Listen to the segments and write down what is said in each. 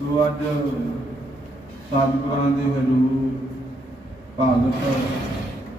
ਸੋ ਅੱਜ ਸਤਿਗੁਰਾਂ ਦੇ ਹਜ਼ੂਰ, ਭਗਤ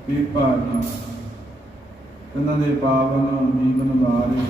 ਪੀਪਾ ਜੀ ਇਹਨਾਂ ਦੇ ਪਾਵਨ, ਜੀਵਨ ਬਾਰੇ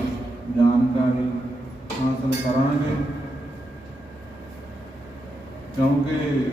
ਜਾਣਕਾਰੀ ਹਾਸਲ ਕਰਾਂਗੇ। ਕਿਉਂਕਿ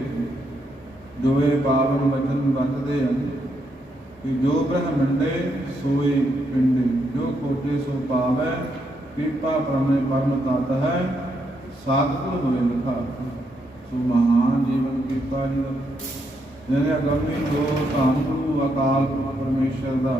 ਦੋਏ ਪਾਵਨ ਵਚਨ ਵਰਤਦੇ ਹਨ ਕਿ ਜੋ ਬ੍ਰਹਮੰਡੇ ਸੋਏ ਪਿੰਡੇ। ਜੋ ਕੋਟੇ ਸੋ ਪਾਵੈ, ਕਿਰਪਾ ਪਰਮੇ ਪਰਮ ਤਤ ਹੈ। ਸਾਧੂ ਹੋਏ ਲਿਖਾ ਸੋ ਮਹਾਨ ਜੀਵਨ ਕਿਰਪਾ ਜੀ ਜਿਹਨੇ ਅਗੰਮੀ ਜੋ ਧੰਨ ਗੁਰੂ ਅਕਾਲ ਪਰਮੇਸ਼ਰ ਦਾ।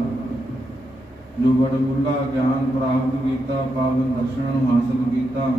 ਜੋ ਵਡਮੁੱਲਾ ਗਿਆਨ ਪ੍ਰਾਪਤ ਕੀਤਾ, ਪਾਵਨ ਦਰਸ਼ਨਾਂ ਨੂੰ ਹਾਸਲ ਕੀਤਾ।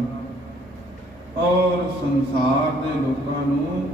ਔਰ ਸੰਸਾਰ ਦੇ ਲੋਕਾਂ ਨੂੰ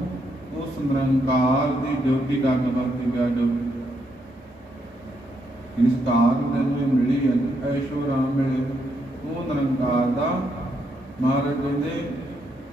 ਉਸ ਨਿਰੰਕਾਰ ਦੀ ਡਿਊਟੀ ਦਾ ਗਵਰਤੀ ਗਿਆ ਜੋ। ਇਸ ਕਾਲ ਦੇ ਨੂੰ ਮਿਲੀ ਹੈ ਐਸ਼ੋ ਰਾਮ ਮਿਲੇ ਉਹ ਨਿਰੰਕਾਰ ਦਾ ਮਹਾਰਾਜ ਕਹਿੰਦੇ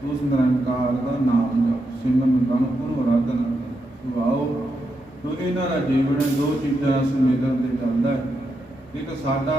ਉਸ ਨਿਰੰਕਾਰ ਦਾ ਨਾਮ ਜਪ ਸਿਮਰਨ ਗਣ ਪੁਰ ਆਰਾਧਨਾ ਸੁਭਾਓ ਕਿਉਂਕਿ ਇਹਨਾਂ ਦਾ ਜੀਵਨ ਦੋ ਚੀਜ਼ਾਂ ਸੁਮੇਧਨ ਤੇ ਚੱਲਦਾ ਹੈ। ਇੱਕ ਸਾਡਾ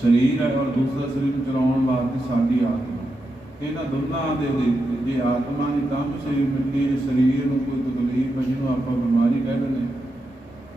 ਸਰੀਰ ਹੈ ਔਰ ਦੂਸਰਾ ਸਰੀਰ ਚਲਾਉਣ ਵਾਸਤੇ ਸਾਡੀ ਆਤਮਾ ਇਹਨਾਂ ਦੋਨਾਂ ਦੇ ਦੇ ਜੇ ਆਤਮਾ ਦੀ ਤਾਂ ਵੀ ਸਰੀਰ ਮਿਲਦੀ ਹੈ ਸਰੀਰ ਨੂੰ ਕੋਈ ਤਕਲੀਫ ਹੈ ਜਿਹਨੂੰ ਆਪਾਂ ਬਿਮਾਰੀ ਕਹਿ ਦਿੰਦੇ ਹਾਂ,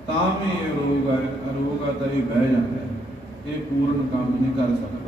ਤਾਂ ਵੀ ਇਹ ਰੋਗ ਹੈ ਰੋਗ ਆ ਤਾਂ ਇਹ ਬਹਿ ਜਾਂਦਾ ਇਹ ਪੂਰਨ ਕੰਮ ਨਹੀਂ ਕਰ ਸਕਦਾ।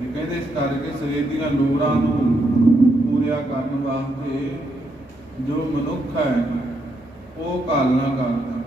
ਇਹ ਕਹਿੰਦੇ ਇਸ ਕਰਕੇ ਸਰੀਰ ਦੀਆਂ ਲੋੜਾਂ ਨੂੰ ਪੂਰੀਆਂ ਕਰਨ ਵਾਸਤੇ ਜੋ ਮਨੁੱਖ ਹੈ, ਉਹ ਕਾਲਨਾ ਕਰਦਾ।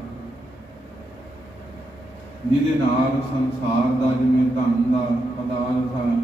ਜਿਹਦੇ ਨਾਲ ਸੰਸਾਰ ਦਾ ਜਿਵੇਂ ਧਨ ਦਾ ਪਦਾਰਥ ਹੈ,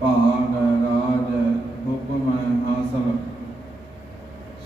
ਭਾਗ ਹੈ, ਰਾਜ ਹੈ, ਹੁਕਮ ਹੈ, ਹਾਸਲ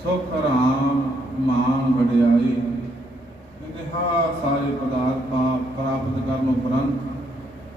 ਸੁਖ, ਰਾਮ, ਮਾਨ, ਵਡਿਆਈ ਕਹਿੰਦੇ ਹਾਂ ਸਾਰੇ ਪਦਾਰਥ ਪਾ- ਪ੍ਰਾਪਤ ਕਰਨ ਉਪਰੰਤ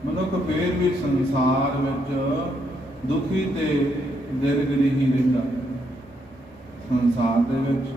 ਮਨੁੱਖ ਫੇਰ ਵੀ ਸੰਸਾਰ ਵਿੱਚ ਦੁਖੀ ਤੇ ਦਿਲਗਰੀ ਹੀ ਰਹਿੰਦਾ। ਸੰਸਾਰ ਦੇ ਵਿੱਚ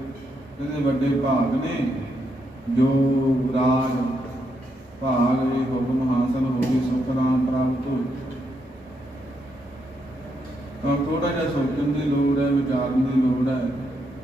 ਕਹਿੰਦੇ ਵੱਡੇ ਭਾਗ ਨੇ, ਜੋ ਰਾਜ ਭਾਗ ਇਹ ਹੁਕਮ ਹਾਸਲ ਹੋ ਗਈ ਸੁਖ ਪ੍ਰਾਪਤ ਹੋਈ ਤਾਂ ਥੋੜਾ ਜਿਹਾ ਸੋਚਣ ਦੀ ਲੋੜ ਹੈ, ਵਿਚਾਰਨ ਦੀ ਲੋੜ ਹੈ।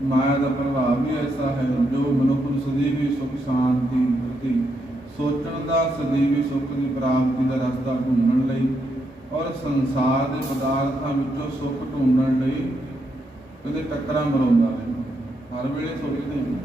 ਮਾਇਆ ਦਾ ਪ੍ਰਭਾਵ ਵੀ ਐਸਾ ਹੈ, ਜੋ ਮਨੁੱਖ ਨੂੰ ਸਦੀਵ ਹੀ ਸੁਖ, ਸ਼ਾਂਤੀ ਪ੍ਰਤੀ ਸੋਚਣ ਦਾ, ਸਦੀਵੀ ਸੁੱਖ ਦੀ ਪ੍ਰਾਪਤੀ ਦਾ ਰਸਤਾ ਢੂੰਡਣ ਲਈ ਔਰ ਸੰਸਾਰ ਦੇ ਪਦਾਰਥਾਂ ਵਿੱਚੋਂ ਸੁੱਖ ਢੂੰਡਣ ਲਈ ਕਦੇ ਟੱਕਰਾਂ ਮਰਾਉਂਦਾ ਹੈ। ਹਰ ਵੇਲੇ ਸੋਚਦੇ ਹਾਂ,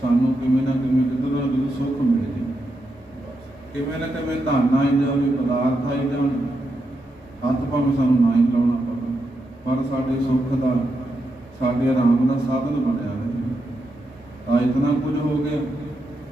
ਸਾਨੂੰ ਕਿਵੇਂ ਨਾ ਕਿਵੇਂ ਕਿਧਰੋਂ ਨਾ ਕਿਧਰੋਂ ਸੁੱਖ ਮਿਲ ਜੇ। ਕਿਵੇਂ ਨਾ ਕਿਵੇਂ ਧਨ ਆਈ ਜਾਵੇ ਪਦਾਰਥ ਆਈ ਜਾਣ। ਹੱਥ ਭਾਵੇਂ ਸਾਨੂੰ ਨਾ ਹੀ ਲਾਉਣਾ ਪਵੇ। ਪਰ ਸਾਡੇ ਸੁੱਖ ਦਾ, ਸਾਡੇ ਆਰਾਮ ਦਾ ਸਾਧਨ ਬਣਿਆ ਰਹੇ ਤਾਂ ਇਤਨਾ ਕੁਝ ਹੋ ਗਿਆ,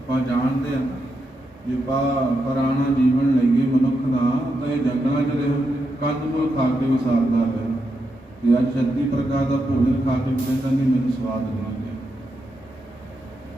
ਆਪਾਂ ਜਾਣਦੇ ਆ ਜੇ ਪਾ ਪੁਰਾਣਾ ਜੀਵਨ ਲਈਏ ਮਨੁੱਖ ਦਾ, ਤਾਂ ਇਹ ਜੰਗਲਾਂ 'ਚ ਰਹੇ ਕੰਦ ਮੂਲ ਖਾ ਕੇ ਵੀ ਸਾਰਦਾ ਹੈ ਤੇ ਅੱਜ 36 ਪ੍ਰਕਾਰ ਦਾ ਭੋਜਨ ਖਾ ਕੇ ਕਹਿੰਦਾ ਨਹੀਂ ਮੈਨੂੰ ਸਵਾਦ ਨਹੀਂ ਲੱਗਿਆ।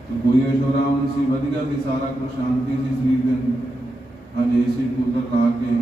ਤੇ ਕੋਈ ਐਸ਼ੋਰਾਮ ਨਹੀਂ ਸੀ, ਵਧੀਆ ਸੀ, ਸਾਰਾ ਕੁਝ ਸ਼ਾਂਤੀ ਸੀ, ਸਰੀਰ ਦੇ ਅੰਦਰ। ਅੱਜ ਏਸੀ ਕੂਲਰ ਲਾ ਕੇ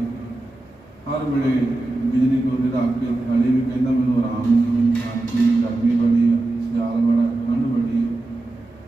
ਹਰ ਵੇਲੇ ਬਿਜਲੀ ਤੋਂ ਰੱਖ ਕੇ ਹਲੇ ਵੀ ਕਹਿੰਦਾ ਮੈਨੂੰ ਆਰਾਮ ਨਹੀਂ ਸ਼ਾਂਤੀ ਗਰਮੀ ਬੜੀ ਆ, ਸਿਆਲ ਬੜਾ, ਠੰਡ ਬੜੀ ਆ।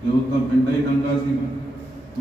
ਤੇ ਉਹ ਤਾਂ ਪਿੰਡਾ ਹੀ ਨੰਗਾ ਸੀ।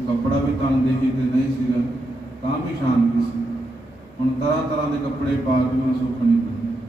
ਕੱਪੜਾ ਵੀ ਤਨਦੇਹੀ ਤੇ ਨਹੀਂ ਸੀਗਾ ਤਾਂ ਵੀ ਸ਼ਾਂਤੀ ਸੀ। ਹੁਣ ਤਰ੍ਹਾਂ ਤਰ੍ਹਾਂ ਦੇ ਕੱਪੜੇ ਪਾ ਕੇ ਮੈਨੂੰ ਸੁੱਖ ਨਹੀਂ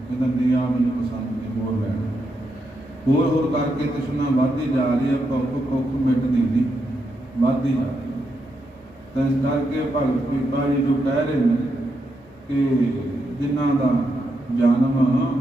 ਕਹਿੰਦਾ ਨਹੀਂ ਆ ਮੈਨੂੰ ਪਸੰਦ ਨਹੀਂ, ਹੋਰ ਲੈਣਾ ਹੋਰ ਹੋਰ ਕਰਕੇ ਤ੍ਰਿਸ਼ਨਾ ਵੱਧਦੀ ਜਾ ਰਹੀ ਹੈ, ਭੁੱਖ ਭੁੱਖ ਮਿਟਦੀ ਨਹੀਂ, ਵੱਧਦੀ ਜਾ ਰਹੀ ਤਾਂ ਇਸ ਕਰਕੇ ਭਗਤ ਪੀਪਾ ਜੀ ਜੋ ਕਹਿ ਰਹੇ ਨੇ ਕਿ ਜਿਨ੍ਹਾਂ ਦਾ ਜਨਮ,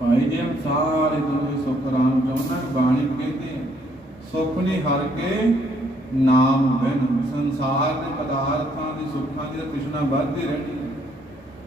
ਭਾਈ ਜੀ ਸਾਰੇ ਦੁਨੀਆ ਸੁਖ ਰਾਮ ਚਾਹੁੰਦਾ ਬਾਣੀ ਕਹਿੰਦੀ ਹੈ ਸੁਖ ਨਹੀਂ ਹਰ ਕੇ ਨਾਮ ਬਿਨ ਸੰਸਾਰ ਦੇ ਪਦਾਰਥਾਂ ਦੀ ਸੁੱਖਾਂ ਦੀ ਤ੍ਰਿਸ਼ਨਾ ਵੱਧਦੀ ਰਹਿਣੀ ਹੈ।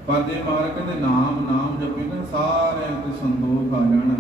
ਪਰ ਜੇ ਮਾਰ ਕਹਿੰਦੇ ਨਾਮ ਨਾਮ ਜਪੇ ਨਾ ਸਾਰਿਆਂ ਤੇ ਸੰਤੋਖ ਆ ਜਾਣਾ।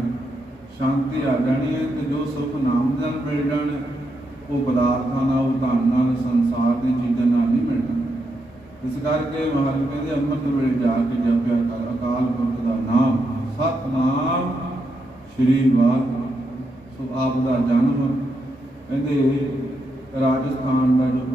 ਸ਼ਾਂਤੀ ਆ ਜਾਣੀ ਹੈ ਤੇ ਜੋ ਸੁਖ ਨਾਮ ਨਾਲ ਮਿਲ ਜਾਣਾ, ਉਹ ਪਦਾਰਥਾਂ ਨਾਲ, ਉਹ ਧਨ ਨਾਲ, ਸੰਸਾਰ ਦੀ ਚੀਜ਼ਾਂ ਨਾਲ ਨਹੀਂ ਮਿਲਣਾ ਇਸ ਕਰਕੇ ਮਹਾਰਾਜ ਕਹਿੰਦੇ ਅੰਮ੍ਰਿਤ ਵੇਲੇ ਜਾ ਕੇ ਜਪਿਆ ਕਰ, ਅਕਾਲ ਪੁਰਖ ਦਾ ਨਾਮ, ਸਤਨਾਮ ਸ਼੍ਰੀ ਵਾਹਿਗੁਰੂ। ਸੋ ਆਪ ਦਾ ਜਨਮ, ਕਹਿੰਦੇ ਰਾਜਸਥਾਨ ਦਾ ਜੋ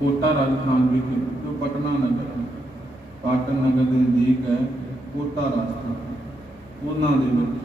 ਕੋਟਾ ਰਾਜਸਥਾਨ ਵਿਖੇ ਜੋ ਪਟਨਾ ਨਗਰ ਪਾਟਨ ਨਗਰ ਦੇ ਨਜ਼ਦੀਕ ਹੈ, ਕੋਟਾ ਰਾਜਸਥਾਨ। ਉਹਨਾਂ ਦੇ ਵਿੱਚ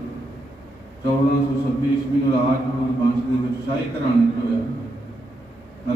1426 ਈਸਵੀ ਨੂੰ ਰਾਜਪੂਤ ਵੰਸ਼ ਦੇ ਵਿੱਚ ਸ਼ਾਹੀ ਘਰਾਣੇ 'ਚ ਹੋਇਆ।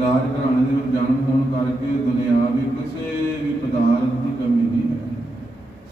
ਰਾਜ ਘਰਾਣੇ ਦੇ ਵਿੱਚ ਜਨਮ ਹੋਣ ਕਰਕੇ ਦੁਨਿਆਵੀ ਕਿਸੇ ਵੀ ਪਦਾਰਥ ਦੀ ਕਮੀ ਨਹੀਂ ਹੈ।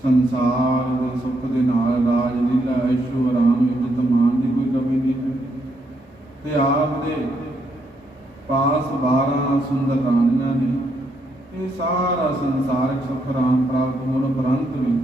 ਸੰਸਾਰ ਦੇ ਸੁੱਖ ਦੇ ਨਾਲ ਰਾਜ ਲੀਲਾ ਐਸ਼ੋ ਆਰਾਮ ਇੱਜ਼ਤ ਮਾਨ ਦੀ ਕੋਈ ਕਮੀ ਨਹੀਂ ਹੈ। ਤੇ ਆਪ ਦੇ ਪਾਸ 12 ਸੁੰਦਰ ਰਾਣੀਆਂ ਨੇ, ਇਹ ਸਾਰਾ ਸੰਸਾਰਿਕ ਸੁਖ ਆਰਾਮ ਪ੍ਰਾਪਤ ਹੋਣ ਉਪਰੰਤ ਵੀ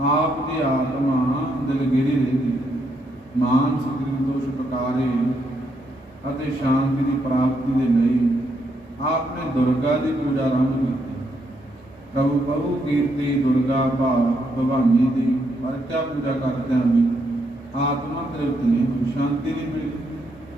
ਆਪ ਦੀ ਆਤਮਾ ਦਿਲਗਿਰੀ ਰਹਿੰਦੀ ਮਾਨਸਿਕ ਦੋਸ਼ ਪ੍ਰਕਾਰੇ ਅਤੇ ਸ਼ਾਂਤੀ ਦੀ ਪ੍ਰਾਪਤੀ ਦੇ ਲਈ ਆਪ ਨੇ ਦੁਰਗਾ ਦੀ ਪੂਜਾ ਆਰੰਭ ਕੀਤੀ। ਪ੍ਰਭੂ ਪ੍ਰਭੂ ਕੀਰਤੀ ਦੁਰਗਾ ਭਾਵ ਭਵਾਨੀ ਦੀ ਪਰ ਪੂਜਾ ਕਰਦਿਆਂ ਵੀ ਆਤਮਾ ਤ੍ਰਿਪਤ ਨਹੀਂ ਹੋਈ, ਸ਼ਾਂਤੀ ਨਹੀਂ ਮਿਲੀ।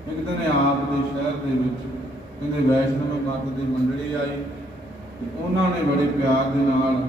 ਇੱਕ ਦਿਨ ਆਪ ਦੇ ਸ਼ਹਿਰ ਦੇ ਵਿੱਚ ਕਹਿੰਦੇ ਵੈਸ਼ਨਵ ਮਤ ਦੀ ਮੰਡਲੀ ਆਈ ਤੇ ਉਹਨਾਂ ਨੇ ਬੜੇ ਪਿਆਰ ਦੇ ਨਾਲ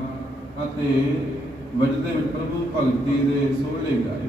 ਅਤੇ ਵਜਦੇ ਪ੍ਰਭੂ ਭਗਤੀ ਦੇ ਸੋਹਲੇ ਗਾਏ।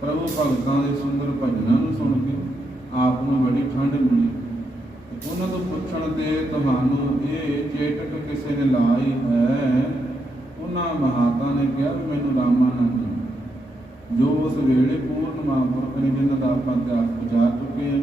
ਪ੍ਰਭੂ ਭਗਤਾਂ ਦੇ ਸੁੰਦਰ ਭਜਨਾਂ ਨੂੰ ਸੁਣ ਕੇ ਆਪ ਨੂੰ ਬੜੀ ਠੰਡ ਮਿਲੀ। ਉਹਨਾਂ ਤੋਂ ਪੁੱਛਣ ਤੇ ਤੁਹਾਨੂੰ ਇਹ ਚੇਟਕ ਕਿਸੇ ਨੇ ਲਾਈ ਹੈ? ਉਹਨਾਂ ਮਹਾਤਾ ਨੇ ਕਿਹਾ ਵੀ ਮੈਨੂੰ ਰਾਮਾਨੰਦ ਜੋ ਉਸ ਵੇਲੇ ਪੂਰਨ ਮਹਾਂਪੁਰਖ ਨੇ ਜਿਨ੍ਹਾਂ ਦਾ ਆਪਾਂ ਇਤਿਹਾਸ ਵਿਚਾਰ ਚੁੱਕੇ ਹਾਂ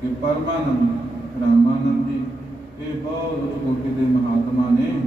ਕਿ ਪਰਮਾਨੰਦ ਰਾਮਾਨੰਦ ਜੀ ਇਹ ਬਹੁਤ ਉੱਚ ਦੇ ਮਹਾਤਮਾ ਨੇ।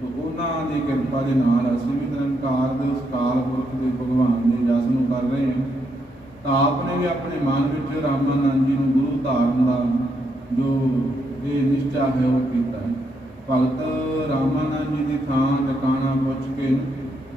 ਤੇ ਉਹਨਾਂ ਦੀ ਕਿਰਪਾ ਦੇ ਨਾਲ ਅਸੀਂ ਵੀ ਨਿਰੰਕਾਰ ਦੇ ਉਸ ਕਾਲ ਪੁਰਖ ਦੇ ਭਗਵਾਨ ਦੇ ਜਸ ਨੂੰ ਕਰ ਰਹੇ ਹਾਂ। ਤਾਂ ਆਪ ਨੇ ਵੀ ਆਪਣੇ ਮਨ ਵਿੱਚ ਰਾਮਾਨੰਦ ਜੀ ਨੂੰ ਗੁਰੂ ਧਾਰਨ ਦਾ ਜੋ ਇਹ ਨਿਸ਼ਚਾ ਹੈ ਉਹ ਕੀਤਾ। ਹੈ। ਭਗਤ ਰਾਮਾਨੰਦ ਜੀ ਦੀ ਥਾਂ ਟਿਕਾਣਾ ਪੁੱਛ ਕੇ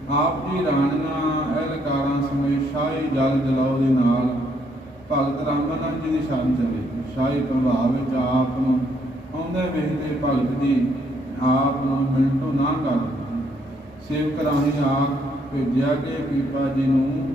ਆਪ ਜੀ ਰਾਣੀਆਂ, ਅਹਿਲਕਾਰਾਂ ਸਮੇਤ ਸ਼ਾਹੀ ਜਲ ਜਲਾਓ ਦੇ ਨਾਲ ਭਗਤ ਰਾਮਾਨੰਦ ਜੀ ਦੀ ਸ਼ਰਨ ਚਲੇ। ਸ਼ਾਹੀ ਪ੍ਰਭਾਵ ਵਿੱਚ ਆਪ ਨੂੰ ਆਉਂਦੇ ਵੇਖਦੇ ਭਗਤ ਜੀ ਆਪ ਨੂੰ ਮਿੰਟੋ ਨਾ ਕਰ ਸੇਵਕ ਰਾਹੀਂ ਆਖ ਭੇਜਿਆ ਕਿ ਪੀਪਾ ਜੀ ਨੂੰ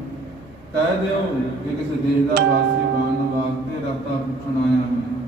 ਕਹਿ ਦਿਓ ਕਿ ਕਿਸੇ ਦੇਸ਼ ਦਾ ਵਾਸੀ ਬਣਨ ਵਾਸਤੇ ਰਸਤਾ ਪੁੱਛਣ ਆਇਆ ਹਾਂ।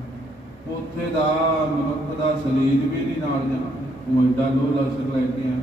ਉੱਥੇ ਦਾ ਮਨੁੱਖ ਦਾ ਸਰੀਰ ਵੀ ਨਹੀਂ ਨਾਲ ਜਾ ਉਹ ਐਡਾ ਲੋ ਲਸਕ ਲੈ ਕੇ ਆਇਆ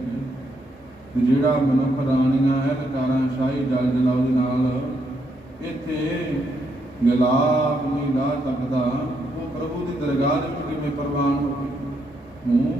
ਤੇ ਜਿਹੜਾ ਮਨੁੱਖ ਰਾਣੀਆਂ ਹੈ ਲਕਾਰਾਂ ਸ਼ਾਹੀ ਜਲ ਜਲਾਉ ਦੇ ਨਾਲ ਇੱਥੇ ਗਲਾਬ ਨਹੀਂ ਲਾ ਸਕਦਾ ਉਹ ਪ੍ਰਭੂ ਦੀ ਦਰਗਾਹ ਦੇ ਵਿੱਚ ਕਿਵੇਂ ਪ੍ਰਵਾਨ ਹੋ ਹੂੰ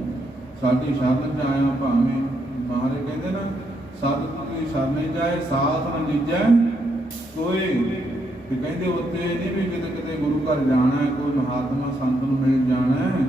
ਸਾਡੀ ਸ਼ਰਨ ਚ ਆਇਆ ਭਾਵੇਂ ਮਹਾਰਾਜ ਕਹਿੰਦੇ ਨਾ ਸਤਿਗੁਰੂ ਦੀ ਸ਼ਰਨ ਜਾਏ ਸਾਥ ਨਾ ਲੀਜੈ ਕੋਈ ਤੇ ਕਹਿੰਦੇ ਉੱਥੇ ਨਹੀਂ ਵੀ ਕਿਤੇ ਕਿਤੇ ਗੁਰੂ ਘਰ ਜਾਣਾ ਕੋਈ ਮਹਾਤਮਾ ਸੰਤ ਨੂੰ ਮਿਲ ਜਾਣਾ ਹੈ,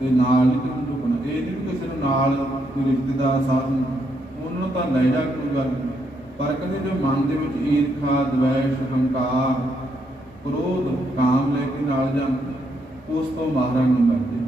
ਤੇ ਨਾਲ ਨਹੀਂ ਕਿਤੇ ਝੁਕਣਾ ਇਹ ਨਹੀਂ ਵੀ ਕਿਸੇ ਨੂੰ ਨਾਲ ਕੋਈ ਰਿਸ਼ਤੇਦਾਰ ਸਾਥ ਉਹਨਾਂ ਨੂੰ ਤਾਂ ਲੈ ਜਾ ਕੋਈ ਗੱਲ ਪਰ ਕਹਿੰਦੇ ਜੋ ਮਨ ਦੇ ਵਿੱਚ ਈਰਖਾ ਦਵੈਸ਼ ਹੰਕਾਰ ਕ੍ਰੋਧ ਕਾਮ ਲੈ ਕੇ ਨਾਲ ਜਾਂ ਉਸ ਤੋਂ ਮਹਾਰਾਜ ਨੂੰ ਕਰਦੇ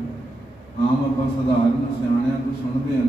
ਆਮ ਆਪਾਂ ਸਧਾਰਨ ਸਿਆਣਿਆਂ ਤੋਂ ਸੁਣਦੇ ਹਾਂ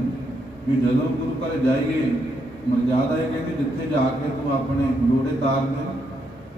ਵੀ ਜਦੋਂ ਗੁਰੂ ਘਰ ਜਾਈਏ, ਮਰਜ਼ਾਦਾ ਇਹ ਕਹਿੰਦੇ ਜਿੱਥੇ ਜਾ ਕੇ ਤੂੰ ਆਪਣੇ ਲੋੜੇ ਤਾਰਦੇ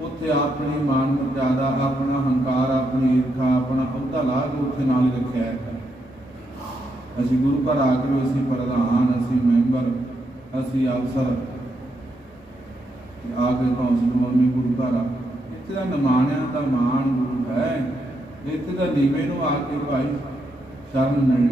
ਉੱਥੇ ਆਪਣੀ ਮਾਨ ਮਰਜ਼ਾਦਾ, ਆਪਣਾ ਹੰਕਾਰ, ਆਪਣੀ ਈਰਖਾ, ਆਪਣਾ ਅਹੁਦਾ ਲਾ ਕੇ ਉੱਥੇ ਨਾਲ ਹੀ ਰੱਖਿਆ ਹੈ। ਅਸੀਂ ਗੁਰੂ ਘਰ ਆ ਕੇ ਅਸੀਂ ਪ੍ਰਧਾਨ, ਅਸੀਂ ਮੈਂਬਰ, ਅਸੀਂ ਅਫਸਰ, ਆ ਕੇ ਕੌਂਸਲ ਮੰਮੀ ਗੁਰੂ ਘਰ ਆ ਇੱਥੇ ਦਾ ਨਿਮਾਣਿਆਂ ਦਾ ਮਾਣ ਗੁਰੂ ਹੈ। ਇੱਥੇ ਦਾ ਨੀਵੇਂ ਨੂੰ ਆ ਕੇ ਭਾਈ ਸ਼ਰਨ ਮਿਲ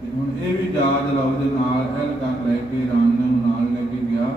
ਤੇ ਹੁਣ ਇਹ ਵੀ ਜਾਜ ਲਾਉ ਦੇ ਨਾਲ ਐਲ ਕਰ ਲੈ ਕੇ ਰਾਣੀਆਂ ਨੂੰ ਨਾਲ ਲੈ ਕੇ ਗਿਆ।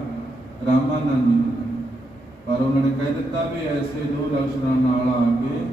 ਰਾਮਾਨੰਦ ਪਰ ਉਹਨਾਂ ਨੇ ਕਹਿ ਦਿੱਤਾ ਵੀ ਐਸੇ ਦੋ ਲਕਸ਼ਣਾਂ ਨਾਲ ਆ ਕੇ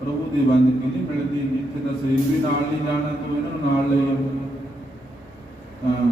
ਪ੍ਰਭੂ ਦੀ ਬੰਦਗੀ ਨਹੀਂ ਮਿਲਦੀ, ਜਿੱਥੇ ਦਾ ਸਰੀਰ ਵੀ ਨਾਲ ਨਹੀਂ ਜਾਣਾ, ਤੂੰ ਇਹਨਾਂ ਨੂੰ ਨਾਲ ਲੈ ਜਾ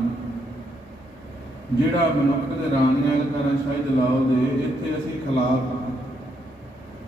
ਜਿਹੜਾ ਮਨੁੱਖ ਦੇ ਰਾਣੀਆਂ ਲਕਾਰਾਂ ਸ਼ਾਹੀ ਜਲਾਓ ਦੇ, ਇੱਥੇ ਅਸੀਂ ਖਿਲਾਫ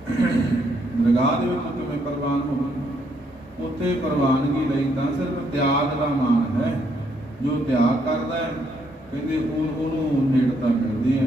ਦਰਗਾਹ ਦੇ ਵਿੱਚ ਕਿਵੇਂ ਪ੍ਰਵਾਨ ਹੋ ਉੱਥੇ ਪ੍ਰਵਾਨਗੀ ਲਈ ਤਾਂ ਸਿਰਫ ਤਿਆਗ ਦਾ ਮਾਨ ਹੈ। ਜੋ ਤਿਆਗ ਕਰਦਾ ਹੈ, ਕਹਿੰਦੇ ਉਹ ਉਹਨੂੰ ਨੇੜਤਾ ਮਿਲਦੀ ਹੈ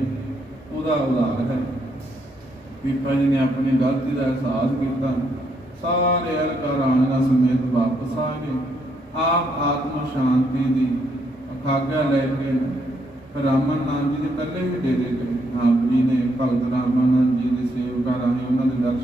ਉਹਦਾ ਉਦਾਹਰ ਹੈ। ਪੀਪਾ ਜੀ ਨੇ ਆਪਣੀ ਗਲਤੀ ਦਾ ਅਹਿਸਾਸ ਕੀਤਾ, ਸਾਰੇ ਅਲਕਾਰਾਣਾ ਸਮੇਤ ਵਾਪਸ ਆ ਗਏ। ਆਪ ਆਤਮ ਸ਼ਾਂਤੀ ਦੀ ਅਖਾਗਾ ਲੈ ਕੇ ਫਿਰ ਰਾਮਨ ਨਾਮ ਜੀ ਦੇ ਪਹਿਲੇ ਹੀ ਡੇਰੇ ਗਏ। ਆਪ ਜੀ ਨੇ ਭਗਤ ਰਾਮਾਨੰਦ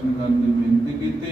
ਦਰਸ਼ਨ ਕਰਨ ਦੀ ਬੇਨਤੀ ਕੀਤੀ।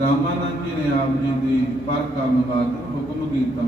ਰਾਮਾਨੰਦ ਜੀ ਨੇ ਆਪ ਜੀ ਦੀ ਪਰ ਕਰਨ ਵਾਸਤੇ ਹੁਕਮ ਕੀਤਾ।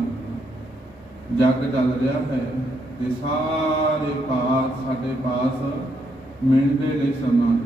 ਜੱਗ ਚੱਲ ਰਿਹਾ ਹੈ ਤੇ ਸਾਰੇ ਪਾਸ ਸਾਡੇ ਪਾਸ ਮਿਲਦੇ ਲਈ ਸਮਾਂ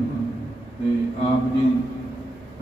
ਤੇ ਆਪ ਜੀ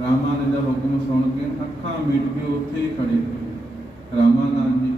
ਰਾਮਾਨੰਦ ਦਾ ਹੁਕਮ ਸੁਣ ਕੇ ਅੱਖਾਂ ਮੀਟ ਕੇ ਉੱਥੇ ਹੀ ਖੜੇ। ਹੋਏ। ਰਾਮਾਨੰਦ ਜੀ,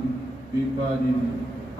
ਪੀਪਾ ਜੀ ਨੇ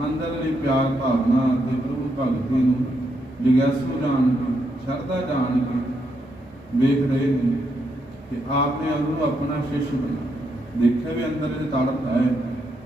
ਅੰਦਰਲੀ ਪਿਆਰ ਭਾਵਨਾ ਤੇ ਪ੍ਰਭੂ ਭਗਤੀ ਨੂੰ, ਜਿਗਿਆਸੂ ਜਾਣ ਕੇ, ਸ਼ਰਧਾ ਜਾਣ ਕੇ ਵੇਖ ਰਹੇ ਨੇ ਕਿ ਆਪ ਨੇ ਉਹਨੂੰ ਆਪਣਾ ਸ਼ਿਸ਼ ਬਣਾਇਆ ਦੇਖਿਆ ਵੀ ਅੰਦਰ ਇਹਦੇ ਤੜਪ ਹੈ।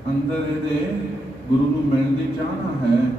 ਅੰਦਰ ਇਹਦੇ ਗੁਰੂ ਨੂੰ ਮਿਲਣ ਦੀ ਚਾਹਨਾ ਹੈ।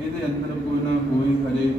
ਇਹਦੇ ਅੰਦਰ ਕੋਈ ਨਾ ਕੋਈ ਹਰੇ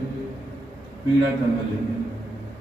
ਪੀੜਾ ਚੱਲ ਰਹੀ ਹੈ।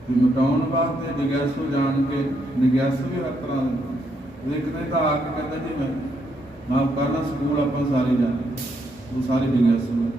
ਤੇ ਮਿਟਾਉਣ ਵਾਸਤੇ ਜਿਗਿਆਸੂ ਜਾਣ ਕੇ ਜਿਗਿਆਸੂ ਵੀ ਹਰ ਤਰ੍ਹਾਂ ਦੇ ਤਾਂ ਆ ਕੇ ਕਹਿੰਦਾ ਜੀ ਮੈਂ ਮਾਫ ਕਰਨਾ ਸਕੂਲ ਆਪਾਂ ਸਾਰੇ ਜਾਂਦੇ ਉਹ ਸਾਰੇ ਜਿਗਿਆਸੂ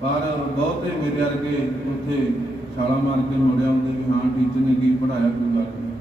ਪਰ ਬਹੁਤੇ ਮੇਰੇ ਵਰਗੇ ਉੱਥੇ ਛਾਲਾ ਮਾਰ ਕੇ ਮੁੜਿਆ ਹੁੰਦੇ ਵੀ ਹਾਂ ਟੀਚਰ ਨੇ ਕੀ ਪੜਾਇਆ ਕੋਈ ਗੱਲ ਨਹੀਂ।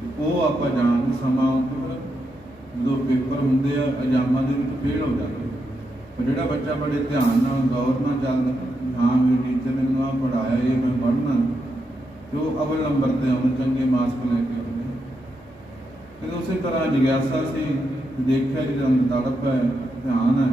ਤੇ ਉਹ ਆਪਾਂ ਜਾਣ ਸਮਾਂ ਉੱਪਰ, ਜਦੋਂ ਪੇਪਰ ਹੁੰਦੇ ਆ ਅਜਾਮਾਂ ਦੇ ਵਿੱਚ ਫੇਲ ਹੋ ਜਾਂਦੇ। ਪਰ ਜਿਹੜਾ ਬੱਚਾ ਬੜੇ ਧਿਆਨ ਨਾਲ, ਗੌਰ ਨਾਲ ਚੱਲਦਾ ਹਾਂ ਮੇਰੇ ਟੀਚਰ ਨੇ ਮੈਨੂੰ ਆਹ ਪੜਾਇਆ ਇਹ ਮੈਂ ਪੜ੍ਹਨਾ ਤੇ ਉਹ ਅਵਲ ਨੰਬਰ ਤੇ ਆਉਣ ਚੰਗੇ ਮਾਸਕ ਲੈ ਕੇ ਆਉਂਦੇ। ਤੇ ਉਸੇ ਤਰ੍ਹਾਂ ਜਿਗਿਆਸਾ ਸੀ ਦੇਖਿਆ ਜਿਹੜਾ ਤੜਪ ਹੈ ਧਿਆਨ ਹੈ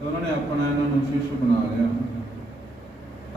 ਤੇ ਉਹਨਾਂ ਨੇ ਆਪਣਾ ਇਹਨਾਂ ਨੂੰ ਸ਼ਿਸ਼ ਬਣਾ ਲਿਆ।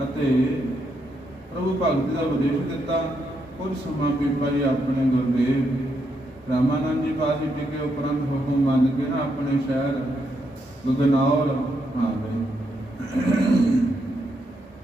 ਅਤੇ ਪ੍ਰਭੂ ਭਗਤੀ ਦਾ ਉਪਦੇਸ਼ ਦਿੱਤਾ, ਕੁਝ ਸਮਾਂ ਪੀਪਾ ਜੀ ਆਪਣੇ ਗੁਰਦੇਵ ਰਾਮਾਨੰਦ ਜੀ ਪਾਸ ਟਿਕੇ ਉਪਰੰਤ ਹੁਕਮ ਮੰਨ ਕੇ ਨਾ ਆਪਣੇ ਸ਼ਹਿਰ ਗੁਗਨੌਰ ਆ ਗਏ।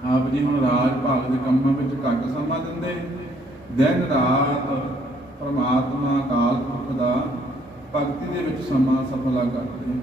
ਆਪ ਜੀ ਹੁਣ ਰਾਜ ਭਾਗ ਦੇ ਕੰਮਾਂ ਵਿੱਚ ਘੱਟ ਸਮਾਂ ਦਿੰਦੇ। ਦਿਨ ਰਾਤ ਪਰਮਾਤਮਾ ਅਕਾਲ ਪੁਰਖ ਦਾ ਭਗਤੀ ਦੇ ਵਿੱਚ ਸਮਾਂ ਸਫਲਾ ਕਰਦੇ।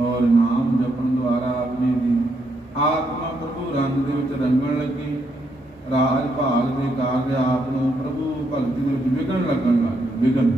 ਔਰ ਨਾਮ ਜਪਣ ਦੁਆਰਾ ਆਪ ਜੀ ਦੀ ਆਤਮਾ ਪ੍ਰਭੂ ਰੰਗ ਦੇ ਵਿੱਚ ਰੰਗਣ ਲੱਗੀ ਰਾਜ ਭਾਗ ਦੇ ਕਾਰਜ ਆਪ ਨੂੰ ਪ੍ਰਭੂ ਭਗਤੀ ਦੇ ਵਿੱਚ ਵਿਗਣ ਲੱਗਣ ਲੱਗ ਗਏ, ਵਿਗਣ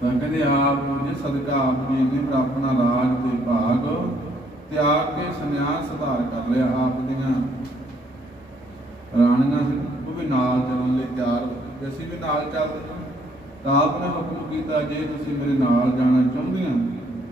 ਤਾਂ ਕਹਿੰਦੇ ਆਪ ਨੂੰ ਜੇ ਸਦਕਾ ਆਪ ਜੀ ਨੇ ਆਪਣਾ ਰਾਜ ਤੇ ਭਾਗ ਤਿਆਗ ਕੇ ਸੰਨਿਆਸ ਸੁਧਾਰ ਕਰ ਲਿਆ ਆਪ ਦੀਆਂ ਰਾਣੀਆਂ ਉਹ ਵੀ ਨਾਲ ਚੱਲਣ ਲਈ ਤਿਆਰ ਹੋ ਗਏ। ਅਸੀਂ ਵੀ ਨਾਲ ਚੱਲਦੇ ਹਾਂ ਤਾਂ ਆਪ ਨੇ ਹੁਕਮ ਕੀਤਾ ਜੇ ਤੁਸੀਂ ਮੇਰੇ ਨਾਲ ਜਾਣਾ ਚਾਹੁੰਦੇ ਹੋ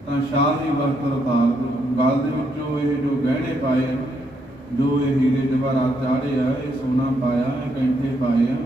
ਤਾਂ ਸ਼ਾਹੀ ਵਸਤਰ ਉਤਾਰ ਦਿਓ ਗਲ ਦੇ ਵਿੱਚੋਂ ਇਹ ਜੋ ਗਹਿਣੇ ਪਾਏ ਜੋ ਇਹ ਹੀਰੇ ਜਵਾਹਰਾਤ ਚਾੜੇ ਇਹ ਸੋਨਾ ਪਾਇਆ, ਇਹ ਕੈਂਠੇ ਪਾਏ ਆ,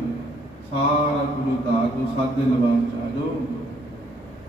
ਸਾਰਾ ਕੁਝ ਉਤਾਰ ਦਿਓ ਸਾਦੇ ਲਿਬਾਸ ਚ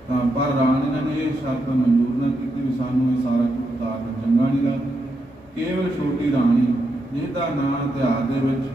ਤਾਂ ਪਰ ਰਾਣੀ ਨੇ ਇਹ ਸ਼ਰਤ ਮਨਜ਼ੂਰ ਨਾ ਕੀਤੀ ਵੀ ਸਾਨੂੰ ਇਹ ਸਾਰਾ ਕੁਝ ਉਤਾਰਨਾ ਚੰਗਾ ਨਹੀਂ ਲੱਗਦਾ। ਕੇਵਲ ਛੋਟੀ ਰਾਣੀ, ਜਿਹਦਾ ਨਾਂ ਇਤਿਹਾਸ ਦੇ ਵਿੱਚ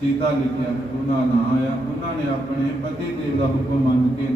ਸੀਤਾ ਲਿਖਿਆ ਉਹਨਾਂ ਨਾਂ ਆਇਆ। ਉਹਨਾਂ ਨੇ ਆਪਣੇ ਪਤੀ ਦੇਵ ਦਾ ਹੁਕਮ ਮੰਨ ਕੇ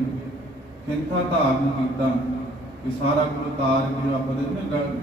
ਖਿੰਥਾ ਧਾਰਨ ਕੀਤਾ। ਕਿ ਸਾਰਾ ਕੁਝ ਉਤਾਰ ਕੇ ਆਪਾਂ ਦੇ ਨਾ ਗਲ-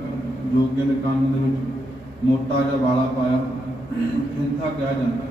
ਜੋਗੇ ਦੇ ਕੰਨ ਦੇ ਵਿੱਚ ਮੋਟਾ ਜਿਹਾ ਵਾਲਾ ਪਾਇਆ ਖਿੰਥਾ ਕਿਹਾ ਜਾਂਦਾ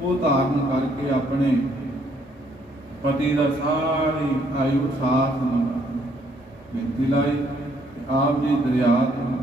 ਉਹ ਧਾਰਨ ਕਰਕੇ ਆਪਣੇ ਪਤੀ ਦਾ ਸਾਰੀ ਆਯੂ ਸਾਥ ਨਾਲ ਬੇਨਤੀ ਲਾਈ, ਆਪ ਜੀ ਦਰਿਆ ਤੋਂ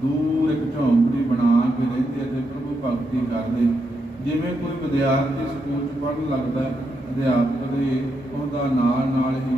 ਦੂਰ ਇੱਕ ਝੌਂਪੜੀ ਬਣਾ ਕੇ ਰਹਿੰਦੇ ਅਤੇ ਪ੍ਰਭੂ ਭਗਤੀ ਕਰਦੇ ਜਿਵੇਂ ਕੋਈ ਵਿਦਿਆਰਥੀ ਸਕੂਲ ਚ ਪੜ੍ਹਨ ਲੱਗਦਾ ਅਧਿਆਪਕ ਦੇ ਉਹਦਾ ਨਾਲ ਨਾਲ ਹੀ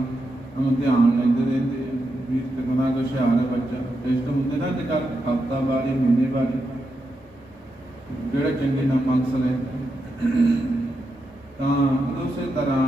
ਉਹਨੂੰ ਧਿਆਨ ਲੈਂਦੇ ਰਹਿੰਦੇ ਆ ਵੀ ਕਿੰਨਾ ਕੁ ਹੁਸ਼ਿਆਰ ਹੈ ਬੱਚਾ ਟੈਸਟ ਹੁੰਦੇ ਹਫਤਾ ਬਾਰੇ ਮਹੀਨੇ ਬਾਰੇ ਕਿਹੜੇ ਚੰਗੇ ਨਾਮ ਅਕਸਰ ਹੈ ਤਾਂ ਉਸੇ ਤਰ੍ਹਾਂ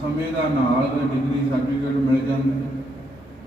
ਸਮੇਂ ਦਾ ਨਾਲ ਡਿਗਰੀ ਸਰਟੀਫਿਕੇਟ ਮਿਲ ਜਾਂਦੇ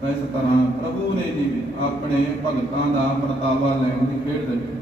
ਤਾਂ ਇਸ ਤਰ੍ਹਾਂ ਪ੍ਰਭੂ ਨੇ ਜੀ ਆਪਣੇ ਭਗਤਾਂ ਦਾ ਪ੍ਰਤਾਵਾ ਲੈਣ ਦੀ ਖੇਡ ਰੱਖੀ।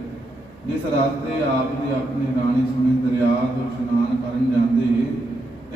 ਜਿਸ ਰਾਸਤੇ ਆਪ ਜੀ ਆਪਣੀ ਰਾਣੀ ਸਮੇਤ ਦਰਿਆ ਤੋਂ ਇਸ਼ਨਾਨ ਕਰਨ ਜਾਂਦੇ,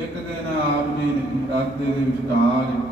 ਇੱਕ ਦਿਨ ਆਪ ਜੀ ਨੇ ਰਸਤੇ ਦੇ ਵਿਚਕਾਰ ਇੱਕ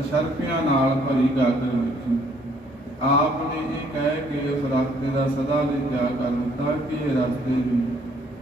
ਅਸ਼ਰਪੀਆਂ ਨਾਲ ਭਰੀ ਗਾਗਰ ਵੇਖੀ। ਆਪ ਨੇ ਇਹ ਕਹਿ ਕੇ ਉਸ ਰਸਤੇ ਦਾ ਸਦਾ ਲਈ ਤਿਆਗ ਕਰ ਦਿੱਤਾ ਕਿ ਇਹ ਰਸਤੇ ਵੀ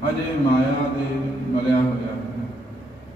ਅਜੇ ਮਾਇਆ ਦੇ ਮਲਿਆ ਹੋਇਆ ਹੈ।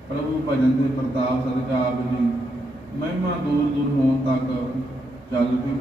ਪ੍ਰਭੂ ਭਜਨ ਦੇ ਪ੍ਰਤਾਪ ਸਦਕਾ ਆਪ ਜੀ, ਮਹਿਮਾ ਦੂਰ ਦੂਰ ਹੋਣ ਤੱਕ ਚੱਲ ਪਈ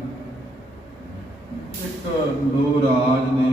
ਇੱਕ ਦੋ ਰਾਜ ਨੇ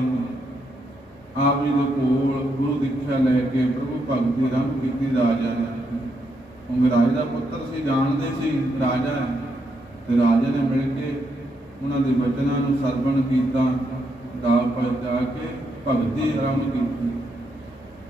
ਆਪ ਜੀ ਦੇ ਕੋਲ ਗੁਰੂ ਦੀਖਿਆ ਲੈ ਕੇ ਪ੍ਰਭੂ ਭਗਤੀ ਆਰੰਭ ਕੀਤੀ ਰਾਜਾ ਨੇ। ਉਹ ਰਾਜ ਦਾ ਪੁੱਤਰ ਸੀ, ਜਾਣਦੇ ਸੀ, ਰਾਜਾ ਤੇ ਰਾਜਾ ਨੇ ਮਿਲ ਕੇ ਉਹਨਾਂ ਦੇ ਵਚਨਾਂ ਨੂੰ ਸਰਵਣ ਕੀਤਾ ਦਾਲ ਪਰ ਜਾ ਕੇ ਭਗਤੀ ਆਰੰਭ ਕੀਤੀ।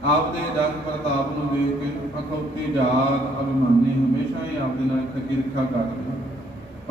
ਆਪ ਦੇ ਪ੍ਰਤਾਪ ਨੂੰ ਦੇਖ ਕੇ ਅਖੌਤੀ ਜਾਤ ਅਭਿਮਾਨੀ ਹਮੇਸ਼ਾ ਹੀ ਆਪਦੇ ਨਾਲ ਖਕਿਰਖਾ ਕਰਦੇ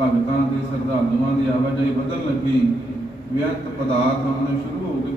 ਭਗਤਾਂ ਦੇ ਸਰਦਾਲੂਆਂ ਦੀ ਆਵਾਜਾਈ ਵਧਣ ਲੱਗੀ। ਵਿਅੰਤ ਪਦਾਰਥ ਆਉਣੇ ਸ਼ੁਰੂ ਹੋ ਗਏ।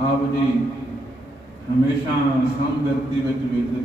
ਆਪ ਜੀ ਹਮੇਸ਼ਾ ਸਮਵਿਰਤੀ ਵਿੱਚ ਵੇਖਦੇ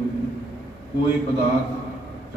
ਕੋਈ ਪਦਾਰਥ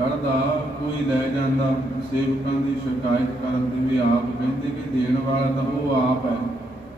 ਚੜਦਾ ਕੋਈ ਲੈ ਜਾਂਦਾ, ਸੇਵਕਾਂ ਦੀ ਸ਼ਿਕਾਇਤ ਕਰਨ ਦੇ ਵੀ ਆਪ ਕਹਿੰਦੇ ਕਿ ਦੇਣ ਵਾਲਾ ਤਾਂ ਉਹ ਆਪ ਹੈ।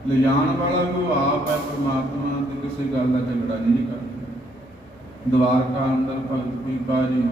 ਲਿਜਾਣ ਵਾਲਾ ਵੀ ਉਹ ਆਪ ਹੈ, ਪਰਮਾਤਮਾ ਤੇ ਕਿਸੇ ਗੱਲ ਦਾ ਝਗੜਾ ਨਹੀਂ ਕਰਦਾ। ਦਵਾਰਕਾ ਅੰਦਰ ਭਗਤ ਪੀਪਾ ਜੀ,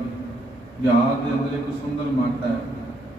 ਜਹਾਜ਼ ਦੇ ਅੰਦਰ ਇੱਕ ਸੁੰਦਰ ਮੱਟ ਹੈ,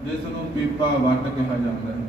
ਜਿਸ ਨੂੰ ਪੀਪਾ ਵੱਟ ਕਿਹਾ ਜਾਂਦਾ ਹੈ।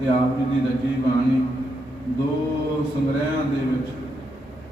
ਤੇ ਆਪ ਜੀ ਦੀ ਰਚੀ ਬਾਣੀ ਦੋ ਸੰਗ੍ਰਹਿਾਂ ਦੇ ਵਿੱਚ,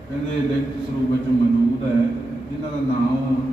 ਕਹਿੰਦੇ ਲਿਖਤ ਸਰੂਪ ਵਿੱਚ ਮੌਜੂਦ ਹੈ, ਜਿਨ੍ਹਾਂ ਦਾ ਨਾਮ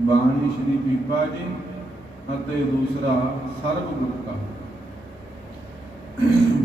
ਬਾਣੀ ਸ਼੍ਰੀ ਪੀਪਾ ਜੀ ਅਤੇ ਦੂਸਰਾ ਸਰਬ ਗੁਟਕਾ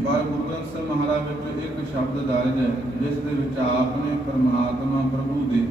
ਪਰ ਗੁਰੂ ਗ੍ਰੰਥ ਸਾਹਿਬ ਮਹਾਰਾਜ ਵਿੱਚ ਇੱਕ ਸ਼ਬਦ ਦਰਜ ਹੈ, ਜਿਸ ਦੇ ਵਿੱਚ ਆਪ ਨੇ ਪਰਮਾਤਮਾ ਪ੍ਰਭੂ ਦੇ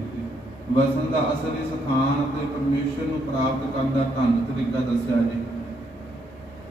ਵਸਣ ਦਾ ਅਸਲੀ ਸਥਾਨ ਅਤੇ ਪਰਮੇਸ਼ਰ ਨੂੰ ਪ੍ਰਾਪਤ ਕਰਨ ਦਾ ਧੰਨ ਤਰੀਕਾ ਦੱਸਿਆ ਜੀ।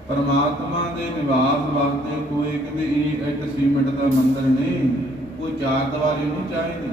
ਪਰਮਾਤਮਾ ਦੇ ਨਿਵਾਸ ਵਾਸਤੇ ਕੋਈ ਕਹਿੰਦੇ ਇਹ ਇੱਕ ਸੀਮੈਂਟ ਦਾ ਮੰਦਰ ਨਹੀਂ, ਕੋਈ ਚਾਰ ਦੀਵਾਰੀ ਨਹੀਂ ਚਾਹੀਦੀ,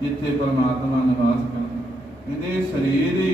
ਜਿੱਥੇ ਪਰਮਾਤਮਾ ਨਿਵਾਸ ਇਹਦੇ ਸਰੀਰ ਹੀ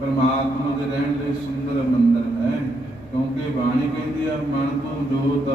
ਪਰਮਾਤਮਾ ਦੇ ਰਹਿਣ ਲਈ ਸੁੰਦਰ ਮੰਦਰ ਹੈ, ਕਿਉਂਕਿ ਬਾਣੀ ਕਹਿੰਦੀ ਆ, ਮਨ ਤੋਂ ਜੋਤ,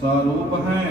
ਸਰੂਪ ਹੈ,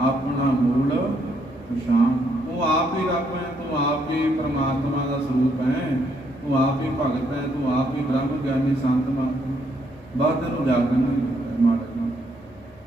ਆਪਣਾ ਮੂਲ ਪਛਾਣ ਤੂੰ ਆਪ ਹੀ ਰੱਬ ਹੈ, ਤੂੰ ਆਪ ਹੀ ਪਰਮਾਤਮਾ ਦਾ ਸਰੂਪ ਹੈ, ਤੂੰ ਆਪ ਹੀ ਭਗਤ ਹੈ, ਤੂੰ ਆਪ ਹੀ ਬ੍ਰਹਮ ਗਿਆਨੀ ਸੰਤ ਮਹਾਤਮਾ ਬਾਅਦ ਨੂੰ ਜਾਗਣ ਮਾਲਕ ਨੂੰ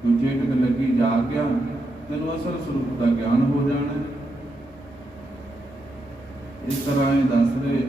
ਤੂੰ ਚੇਤਕ ਲੱਗੀ ਜਾਗ ਗਿਆ ਤੈਨੂੰ ਅਸਲ ਸਰੂਪ ਦਾ ਗਿਆਨ ਹੋ ਜਾਣਾ। ਇਸ ਤਰ੍ਹਾਂ ਇਹ ਦੱਸ ਰਹੇ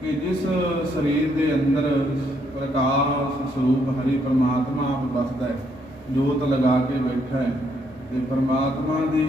ਕਿ ਜਿਸ ਸਰੀਰ ਦੇ ਅੰਦਰ ਪ੍ਰਕਾਸ਼ ਸਰੂਪ ਹਰੀ ਪਰਮਾਤਮਾ ਆਪ ਵਸਦਾ ਹੈ, ਜੋਤ ਲਗਾ ਕੇ ਬੈਠਾ ਹੈ, ਤੇ ਪਰਮਾਤਮਾ ਦੀ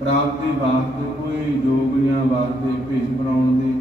ਪ੍ਰਾਪਤੀ ਵਾਸਤੇ ਕੋਈ ਜੋਗੀਆਂ ਵਾਸਤੇ ਭੇਸ ਬਣਾਉਣ ਦੀ,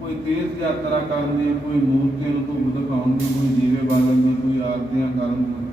ਕੋਈ ਤੀਰਥ ਯਾਤਰਾ ਕਰਨ ਦੀ, ਕੋਈ ਮੂਰਤੀਆਂ ਨੂੰ ਧੂਪ ਦਿਖਾਉਣ ਦੀ, ਕੋਈ ਜੀਵੇ ਬਾਲਣ ਦੀ, ਕੋਈ ਆਰਤੀਆਂ ਕਰਨ ਦੀ,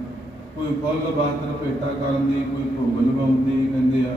ਕੋਈ ਫੁੱਲ ਬਾਤਰ ਭੇਟਾ ਕਰਨ ਦੀ, ਕੋਈ ਭੋਗ ਲਗਾਉਣ ਦੀ ਕਹਿੰਦੇ ਆ।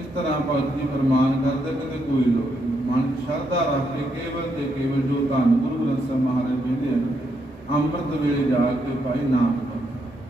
ਇਸ ਤਰ੍ਹਾਂ ਭਗਤ ਜੀ ਫਰਮਾਨ ਕਰਦੇ ਕਹਿੰਦੇ ਕੋਈ ਲੋੜ ਮਨ ਸ਼ਰਧਾ ਰੱਖ ਕੇ ਕੇਵਲ ਤੇ ਕੇਵਲ ਜੋ ਧੰਨ ਗੁਰੂ ਗ੍ਰੰਥ ਸਾਹਿਬ ਮਹਾਰਾਜ ਕਹਿੰਦੇ ਆ ਅੰਮ੍ਰਿਤ ਵੇਲੇ ਜਾ ਕੇ ਭਾਈ ਨਾਮ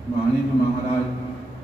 ਬਾਣੀ ਜੀ ਮਹਾਰਾਜ,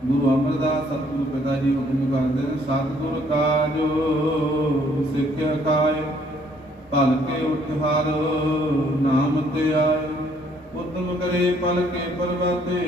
ਗੁਰੂ ਅਮਰਦਾਸ ਸਤਿਗੁਰੂ ਪਿਤਾ ਜੀ ਹੁਕਮ ਕਰਦੇ ਨੇ, ਸਤਿਗੁਰ ਕਾ ਸਿੱਖਿਆ ਖਾਏ ਭਲ ਕੇ ਉਠ ਹਰ, ਨਾਮ ਤੇ ਆਏ ਉਦਮ ਕਰੇ ਪਲ ਕੇ ਪਰਵਤੇ,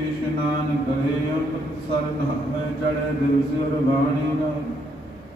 ਇਸ਼ਨਾਨ ਕਰੇ ਅੰਮ੍ਰਿਤ ਸਰ ਨਾਮੈ ਚੜ੍ਹੇ ਦਿਵਸ ਔਰ ਬਾਣੀ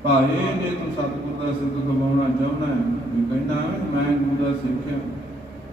ਭਾਏ ਜੇ ਤੂੰ ਸਤਿਗੁਰ ਦਾ ਸਿੱਖ ਖਵਾਉਣਾ ਚਾਹੁੰਦਾ ਹੈ, ਵੀ ਕਹਿੰਦਾ ਮੈਂ ਗੁਰੂ ਦਾ ਸਿੱਖ ਹਾਂ।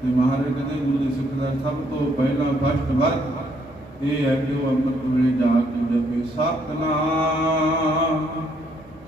ਤੇ ਮਹਾਰਾਜ ਕਹਿੰਦੇ, ਗੁਰੂ ਦੇ ਸਿੱਖ ਦਾ ਸਭ ਤੋਂ ਪਹਿਲਾ ਫਸਟ ਵਰਗ ਇਹ ਹੈ ਕਿ ਉਹ ਅੰਮ੍ਰਿਤ ਵੇਲੇ ਜਾ ਕੇ ਜਪੇ। ਸਤਨਾਮ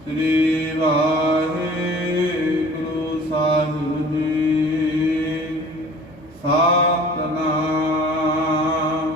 ਸ੍ਰੀ ਵਾਹਿਗੁਰੂ ਸਾਹਿਬ ਜੀ। ਸਤਨਾਮ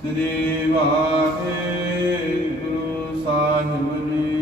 ਸ੍ਰੀ ਵਾਹਿਗੁਰੂ ਸਾਹਿਬ ਜੀ।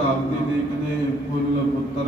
ਪ੍ਰਾਪਤੀ ਦੇ ਕਦੇ ਫੁੱਲ, ਪੁੱਤਰ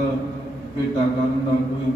ਭੇਟਾ ਕਰਨ ਦਾ ਕੋਈ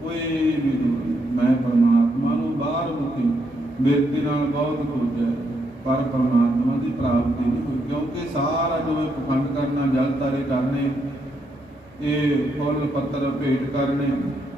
ਕੋਈ ਵੀ ਨਹੀਂ। ਮੈਂ ਪਰਮਾਤਮਾ ਨੂੰ ਬਾਹਰ ਮੁਖੀ ਬਿਰਤੀ ਨਾਲ ਬਹੁਤ ਖੋਜਿਆ ਪਰ ਪਰਮਾਤਮਾ ਦੀ ਪ੍ਰਾਪਤੀ ਨਹੀਂ ਹੋਈ, ਕਿਉਂਕਿ ਸਾਰਾ ਜੋ ਪਖੰਡ ਕਰਨਾ, ਜਲ ਤਾਰੇ ਕਰਨੇ, ਇਹ ਫੁੱਲ, ਪੱਤਰ ਭੇਟ ਕਰਨੇ,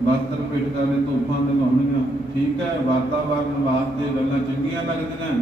ਵਸਤਰ ਭੇਟ ਕਰਨੇ ਧੂਫਾਂ ਦੇ ਲਾਉਣੀਆਂ ਠੀਕ ਹੈ? ਵਾਤਾਵਰਨ ਵਾਸਤੇ ਗੱਲਾਂ ਚੰਗੀਆਂ ਲੱਗਦੀਆਂ।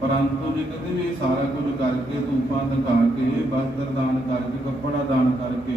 ਪਰੰਤੂ ਜੇ ਕਦੇ ਵੀ ਸਾਰਾ ਕੁਝ ਕਰਕੇ ਧੂਫਾਂ ਦਿਖਾ ਕੇ ਵਸਤਰ ਦਾਨ ਕਰਕੇ, ਕੱਪੜਾ ਦਾਨ ਕਰਕੇ,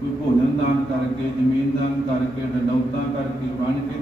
ਕੋਈ ਭੋਜਨ ਦਾਨ ਕਰਕੇ, ਜ਼ਮੀਨ ਦਾਨ ਕਰਕੇ, ਡੰਡੌਤਾਂ ਕਰਕੇ ਬਣ ਕੇ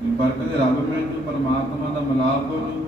ਤੇ ਪਰ ਕਦੇ ਰੱਬ ਮਿਲਣ ਜੋ ਪਰਮਾਤਮਾ ਦਾ ਮਿਲਾਪ ਹੋ ਜੂ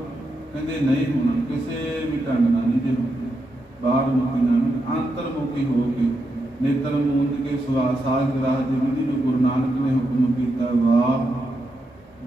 ਕਹਿੰਦੇ ਨਹੀਂ ਹੋਣਾ, ਕਿਸੇ ਵੀ ਢੰਗ ਨਾਲ ਨਹੀਂ ਜੇ ਬਾਹਰ ਮੁਖੀ ਨਾ ਅੰਤਰ ਮੁਖੀ ਹੋ ਕੇ, ਨੇਤਰ ਮੂੰਦ ਕੇ ਸੁਆਸ ਸਾਜ ਗ੍ਰਾਹ ਦੀ ਗੁਰੂ ਨਾਨਕ ਨੇ ਹੁਕਮ ਕੀਤਾ, ਵਾਹ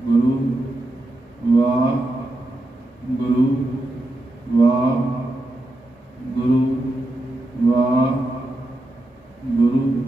ਗੁਰੂ ਵਾਹ ਗੁਰੂ ਵਾਹ ਗੁਰੂ ਵਾਹ ਗੁਰੂ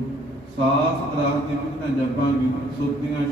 ਸਾਸ ਗ੍ਰਾਹ ਦੀ ਵਿਧੀ ਨਾਲ ਜਪਾਂਗੇ ਸੁਰਤੀਆਂ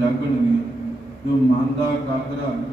ਸ਼ਕਤੀਆਂ ਜੋ ਮਨ ਦਾ ਕਾਕਰਾ,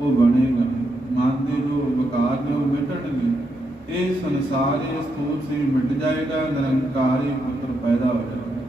ਉਹ ਬਣੇਗਾ। ਮਨ ਦੇ ਜੋ ਵਿਕਾਰ ਨੇ, ਉਹ ਮਿਟਣਗੇ। ਇਹ ਸੰਸਾਰ, ਇਹ ਸਥੂਲ ਸਰੀਰ ਮਿਟ ਜਾਏਗਾ, ਨਿਰੰਕਾਰੀ ਪੁੱਤਰ ਪੈਦਾ ਹੋ ਜਾਏਗਾ।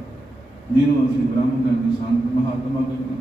ਜਿਹਨੂੰ ਅਸੀਂ ਬ੍ਰਹਮ ਕਹਿੰਦੇ ਸੰਤ ਮਹਾਤਮਾ ਕਹਿੰਦੇ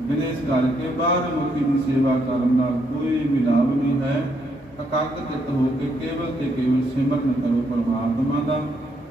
ਵਿਨੇਸ਼ ਕਰਕੇ ਬਾਹਰ ਮੁਖੀ ਦੀ ਸੇਵਾ ਕਰਨ ਦਾ ਕੋਈ ਵੀ ਲਾਭ ਨਹੀਂ ਹੈ। ਇਕਾਗਰ ਚਿੱਤ ਹੋ ਕੇ ਕੇਵਲ ਤੇ ਕੇਵਲ ਸਿਮਰਨ ਕਰੋ ਪਰਮਾਤਮਾ ਦਾ।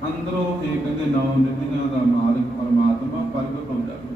ਅੰਦਰੋਂ ਇਹ ਕਹਿੰਦੇ ਨੌ ਨਿਧੀਆਂ ਦਾ ਮਾਲਕ ਪਰਮਾਤਮਾ ਪ੍ਰਗਟ ਹੋ ਜਾਵੇ।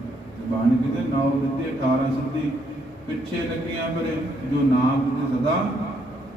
ਬਾਣੀ ਕਹਿੰਦੇ ਨੌ ਨਿਧੀ 18 ਸਿੱਧੀ ਪਿੱਛੇ ਲੱਗੀਆਂ ਬਰੇ ਜੋ ਨਾਮ ਤੇ ਸਦਾ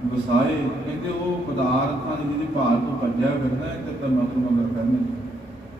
ਵਸਾਏ, ਕਹਿੰਦੇ ਉਹ ਪਦਾਰਥਾਂ ਦੀ ਜਿਹਦੀ ਭਾਲ ਤੋਂ ਭੱਜਿਆ ਫਿਰਦਾ ਹੈ, ਤੇ ਮਗਰ ਮਗਰ ਕਰਨੇ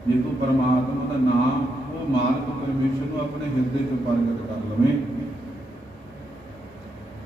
ਜੇ ਤੂੰ ਪਰਮਾਤਮਾ ਦਾ ਨਾਮ ਉਹ ਮਾਲਕ ਪਰਮੇਸ਼ਰ ਨੂੰ ਆਪਣੇ ਹਿਰਦੇ 'ਚ ਪ੍ਰਗਟ ਕਰ ਲਵੇਂ,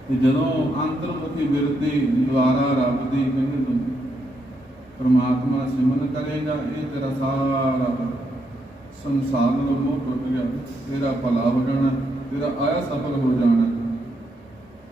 ਤੇ ਜਦੋਂ ਅੰਤਰਮੁਖੀ ਬਿਰਤੀ ਦੁਆਰਾ ਰੱਬ ਦੀ ਕਹਿੰਦੇ ਤੂੰ ਪਰਮਾਤਮਾ ਸਿਮਰਨ ਕਰੇਗਾ, ਇਹ ਤੇਰਾ ਸਾਰਾ ਸੰਸਾਰ ਨੂੰ ਮੋਹ ਟੁੱਟ ਗਿਆ। ਤੇਰਾ ਭਲਾ ਹੋ ਜਾਣਾ, ਤੇਰਾ ਆਇਆ ਸਫਲ ਹੋ ਜਾਣਾ।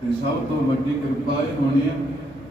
ਤੇ ਸਭ ਤੋਂ ਵੱਡੀ ਕਿਰਪਾ ਇਹ ਹੋਣੀ ਹੈ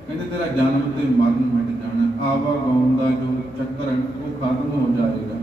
ਕਹਿੰਦੇ ਤੇਰਾ ਜਨਮ ਤੇ ਮਰਨ ਮਿਟ ਜਾਣਾ। ਆਵਾ ਗਾਉਣ ਦਾ ਜੋ ਚੱਕਰ ਹੈ, ਉਹ ਖਤਮ ਹੋ ਜਾਏਗਾ।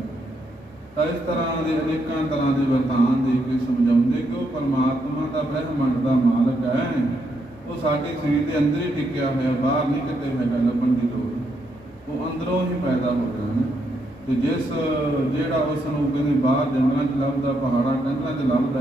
ਤਾਂ ਇਸ ਤਰ੍ਹਾਂ ਦੇ ਅਨੇਕਾਂ ਤਰ੍ਹਾਂ ਦੇ ਵਰਤਾਨ ਦੇ ਕੇ ਸਮਝਾਉਂਦੇ ਕਿ ਉਹ ਪਰਮਾਤਮਾ ਦਾ ਬ੍ਰਹਮੰਡ ਦਾ ਮਾਲਕ ਹੈ। ਉਹ ਸਾਡੇ ਸਰੀਰ ਦੇ ਅੰਦਰ ਹੀ ਟਿਕਿਆ ਹੋਇਆ, ਬਾਹਰ ਨਹੀਂ ਕਿਤੇ ਹੈਗਾ ਲੱਭਣ ਦੀ ਲੋੜ। ਉਹ ਅੰਦਰੋਂ ਹੀ ਪੈਦਾ ਹੋ ਜਾਣਾ। ਤੇ ਜਿਸ, ਜਿਹੜਾ ਉਸ ਨੂੰ ਕਹਿੰਦੇ ਬਾਹਰ ਜੰਗਲਾਂ 'ਚ ਲੱਭਦਾ, ਪਹਾੜਾਂ ਕੰਢਾਂ 'ਚ ਲੱਭਦਾ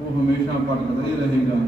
ਉਹ ਹਮੇਸ਼ਾ ਭਟਕਦਾ ਹੀ ਰਹੇਗਾ।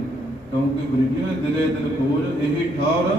ਕਿਉਂਕਿ ਬ੍ਰਿਟਿਸ਼ ਦਿਲੇ ਦਿਲ ਖੋਜ ਇਹ ਠੌਰ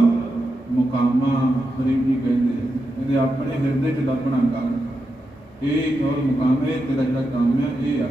ਮੁਕਾਮਾ ਫਰੀਦੀ ਕਹਿੰਦੇ ਆ। ਕਹਿੰਦੇ ਆਪਣੇ ਹਿਰਦੇ 'ਚ ਲੱਭਣਾ ਕਰ ਇਹ ਠੌਰ ਮੁਕਾਮੇ, ਤੇਰਾ ਜਿਹੜਾ ਕੰਮ ਹੈ ਇਹ ਆ।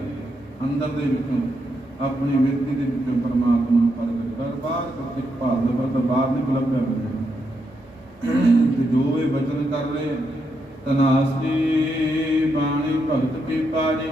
ਅੰਦਰ ਦੇ ਵਿੱਚੋਂ, ਆਪਣੀ ਵਿਰਤੀ ਦੇ ਵਿੱਚੋਂ ਪਰਮਾਤਮਾ ਨੂੰ ਪ੍ਰਗਟ ਕਰ ਬਾਹਰ ਇੱਕ ਭਾਲ ਦੇ ਬਾਹਰ ਨਹੀਂ ਲੱਭਿਆ ਬੰਦੇ ਤੇ ਜੋ ਇਹ ਵਚਨ ਕਰ ਰਹੇ ਤਨਾਸੀ ਬਾਣੀ ਭਗਤ ਕੀ ਪਾਜੀ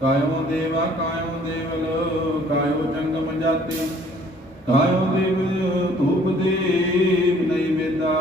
ਕਾਇਓ ਦੇਵਾ, ਕਾਇਓ ਦੇਵਲ, ਕਾਇਓ ਜੰਗਮ ਜਾਤੀ। ਕਾਇਓ ਦੇਵ, ਧੂਪ ਦੇਵ ਨਹੀਂ ਵੇਦਾ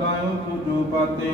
ਕਾਇਓ ਪੂਜੋ ਪਾਤੇ।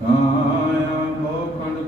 ਕਾਇਆ ਮੋ ਖੰਡ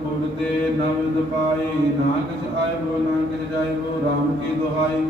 ਨਵਦ ਪਾਈ ਨਾ ਕਿਛ ਆਏ ਨਾ ਕਿਛ ਜਾਏ ਬੋ ਕੀ ਦੁਹਾਈ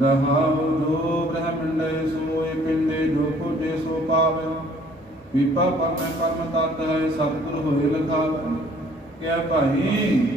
ਰਹਾਉ ਜੋ ਬ੍ਰਹਮੰਡੇ ਸੋਏ ਪਿੰਡੇ ਜੋ ਕੋਟੇ ਸੋ ਪਾਵੇ। ਵਿਪਾ ਪਰਮੈ ਪਰਮ ਤਤ ਹੈ, ਸਤਿਗੁਰ ਹੋਏ ਲਖਾਵੇ ਕਿਆ ਭਾਈ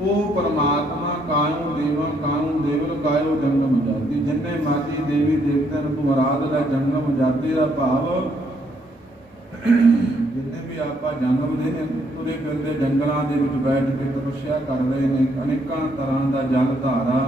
ਉਹ ਪਰਮਾਤਮਾ ਕਾਇਓ ਦੇਵਾ ਕਾਇਓ ਦੇਵਲ ਕਾਇਓ ਜੰਗਮ ਜਾਤੀ ਜਿੰਨੇ ਮਾਜੀ ਦੇਵੀ ਦੇਵਤਿਆਂ ਨੂੰ ਤੂੰ ਆਰਾਧ ਜੰਗਮ ਜਾਤੀ ਦਾ ਭਾਵ। ਜਿੰਨੇ ਵੀ ਆਪਾਂ ਜੰਗਮ ਦੇ ਨੇ, ਤੁਰੇ ਫਿਰਦੇ ਜੰਗਲਾਂ ਦੇ ਵਿੱਚ ਬੈਠ ਕੇ ਤਪੱਸਿਆ ਕਰ ਰਹੇ ਨੇ, ਅਨੇਕਾਂ ਤਰ੍ਹਾਂ ਦਾ ਜਲ ਧਾਰਾ,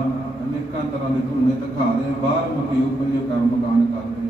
ਅਨੇਕਾਂ ਤਰ੍ਹਾਂ ਦੇ ਧੁਨੇ ਦਿਖਾ ਰਹੇ, ਬਾਹਰ ਮੁਖੀ ਉਪਰੇ ਕਰਮ ਕਾਂਡ ਕਰ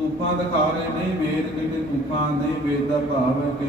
ਰਹੇ ਦਿਖਾ ਰਹੇ ਨਹੀਂ ਵੇਦ ਕਹਿੰਦੇ ਤੂਫਾਨ ਨਹੀਂ ਵੇਦ ਦਾ ਭਾਵ ਹੈ ਕਿ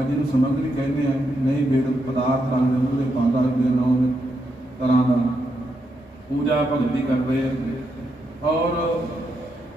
ਅੱਜ ਇਹਨੂੰ ਸਮਗਰੀ ਕਹਿੰਦੇ ਆ ਨਹੀਂ ਵੇਦ ਪਦਾਰਥ ਰੰਗ ਦੇ ਉਹਦੇ ਪਾਦਾ ਦੇ ਨੌ ਤਰ੍ਹਾਂ ਦਾ ਪੂਜਾ ਭਗਤੀ ਕਰਦੇ ਆ। ਔਰ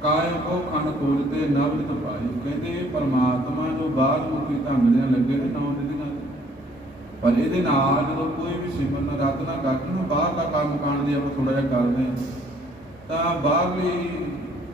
ਕਾਇਮ ਕੋ ਖੰਡ ਖੋਲਤੇ ਨਵਿਤ ਪਾਈ ਕਹਿੰਦੇ ਪਰਮਾਤਮਾ ਜੋ ਬਾਹਰ ਮੁਖੀ ਢੰਗ ਦੇ ਲੱਗੇ ਨੇ ਨੌ ਦੇ ਦਿਨਾਂ ਪਰ ਇਹਦੇ ਨਾਲ ਜਦੋਂ ਕੋਈ ਵੀ ਸਿਮਰਨ ਰੱਤ ਨਾ ਕਰਦੇ ਨਾ ਬਾਹਰ ਦਾ ਕੰਮ ਕਾਣ ਦੀ ਆਪਾਂ ਥੋੜਾ ਜਿਹਾ ਕਰਦੇ ਹਾਂ, ਤਾਂ ਬਾਹਰਲੀ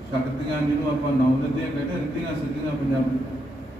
ਸ਼ਕਤੀਆਂ ਜਿਹਨੂੰ ਆਪਾਂ ਨੌ ਦਿੰਦੇ ਆ ਕਹਿੰਦੇ ਰਿੱਧੀਆਂ ਸਿੱਧੀਆਂ ਪੰਜਾਬੀ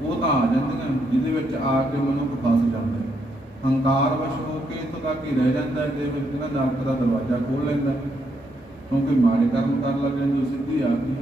ਉਹ ਤਾਂ ਆ ਜਾਂਦੀਆਂ, ਜਿਹਦੇ ਵਿੱਚ ਆ ਕੇ ਮਨੁੱਖ ਫਸ ਜਾਂਦਾ ਹੈ। ਹੰਕਾਰ ਵਸ਼ ਹੋ ਕੇ ਇੱਥੋਂ ਤੱਕ ਹੀ ਰਹਿ ਜਾਂਦਾ ਹੈ ਤੇ ਫਿਰ ਕਿਹਨਾਂ ਨਰਕ ਦਾ ਦਰਵਾਜ਼ਾ ਖੋਲ ਲੈਂਦਾ ਕਿਉਂਕਿ ਮਾੜੇ ਕਰਮ ਕਰਨ ਲੱਗ ਜਾਂਦੇ ਸਿੱਧੀ ਆ ਗਈ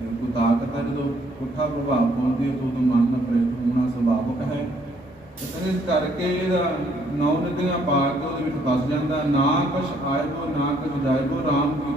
ਤੇ ਕੋਈ ਤਾਕਤ ਹੈ, ਜਦੋਂ ਪੁੱਠਾ ਪ੍ਰਭਾਵ ਪਾਉਂਦੀ ਹੈ ਉਦੋਂ ਮਨ ਦਾ ਪ੍ਰੇਤ ਹੋਣਾ ਸੁਭਾਵਕ ਹੈ। ਇਸ ਕਰਕੇ ਇਹਦਾ ਨੌ ਨਦੀਆਂ ਪਾਰ ਕੇ ਉਹਦੇ ਵਿੱਚ ਫਸ ਜਾਂਦਾ ਨਾ ਕੁਛ ਆਏ ਕੋ ਨਾ ਕੁਛ ਜਾਏ ਕੋ ਰਾਮ ਕੀ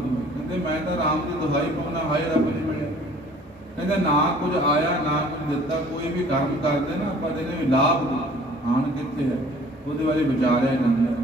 ਕਹਿੰਦੇ, ਮੈਂ ਤਾਂ ਰਾਮ ਦੀ ਦੁਹਾਈ ਪਾਉਣਾ ਹਾਏ ਰੱਬ ਨੇ ਮਿਲਿਆ ਕਹਿੰਦਾ, ਨਾ ਕੁਝ ਆਇਆ, ਨਾ ਕੁਝ ਦਿੱਤਾ, ਕੋਈ ਵੀ ਕਰਮ ਕਰਦੇ ਨਾ, ਆਪਾਂ ਦੇ ਵੀ ਲਾਭ ਆਣ ਕਿੱਥੇ ਹੈ? ਉਹਦੇ ਬਾਰੇ ਵਿਚਾਰਿਆ ਜਾਂਦਾ ਹੈ।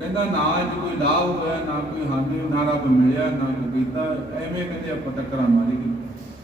ਕਹਿੰਦਾ, ਨਾ ਅੱਜ ਕੋਈ ਲਾਭ ਹੋਇਆ, ਨਾ ਕੋਈ ਹਾਨੀ, ਨਾ ਰੱਬ ਮਿਲਿਆ, ਨਾ ਕੋਈ ਕੀਤਾ। ਐਵੇਂ ਕਹਿੰਦੇ ਆਪਾਂ ਟੱਕਰਾਂ ਮਾਰੀ ਗਏ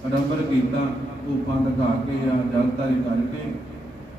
ਅਡੰਬਰ ਕੀਤਾ ਤੂਫਾਂ ਦਿਖਾ ਕੇ ਜਾਂ ਜਲਤਾਰੀ ਕਰਕੇ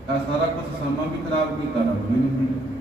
ਆ ਸਾਰਾ ਕੁਝ ਸਮਾਂ ਵੀ ਖਰਾਬ ਕੀਤਾ, ਰੱਬ ਵੀ ਨਹੀਂ ਮਿਲਿਆ।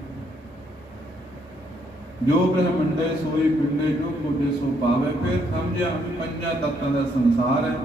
ਜੋ ਬ੍ਰਹਮੰਡੇ ਸੋਈ ਪਿੰਡੇ ਜੋ ਕੋਡੇ ਸੋ ਪਾਵੇ, ਫਿਰ ਸਮਝਿਆ ਪੰਜਾਂ ਤੱਤਾਂ ਦਾ ਸੰਸਾਰ ਹੈ,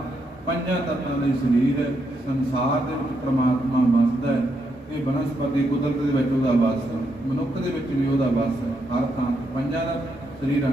ਪੰਜਾਂ ਤੱਤਾਂ ਦਾ ਸਰੀਰ ਹੈ, ਸੰਸਾਰ ਦੇ ਵਿੱਚ ਪ੍ਰਮਾਤਮਾ ਵਸਦਾ ਹੈ, ਇਹ ਬਨਸਪਤੀ ਕੁਦਰਤ ਦੇ ਵਿੱਚ ਉਹਦਾ ਵਾਸ ਹੈ, ਮਨੁੱਖ ਦੇ ਵਿੱਚ ਵੀ ਉਹਦਾ ਵਾਸ ਹੈ, ਹਰ ਥਾਂ ਪੰਜਾਂ ਦਾ ਸਰੀਰ ਹੈ।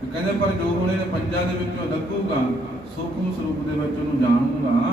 ਤੇ ਕਹਿੰਦੇ, ਪਰ ਜੋ ਹੁਣ ਇਹ ਪੰਜਾਂ ਦੇ ਵਿੱਚੋਂ ਲੱਗੂਗਾ ਸੂਖਮ ਸਰੂਪ ਦੇ ਵਿੱਚ ਉਹਨੂੰ ਜਾਣੂਗਾ,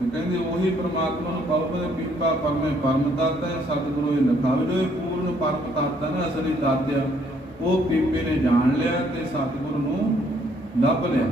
ਤੇ ਕਹਿੰਦੇ, ਉਹੀ ਪ੍ਰਮਾਤਮਾ ਨੂੰ ਪਾਉਗਾ ਕਿਰਪਾ ਪਰਮੇ ਪਰਮ ਤਤ ਹੈ, ਸਤਿਗੁਰੂ ਇਹ ਲਿਖਾਵੇ, ਜੋ ਇਹ ਤਤ ਨਾ ਅਸਲੀ ਤਤ ਉਹ ਪੀਪੇ ਨੇ ਜਾਣ ਲਿਆ ਤੇ ਸਤਿਗੁਰੂ ਨੂੰ ਲੱਭ ਲਿਆ।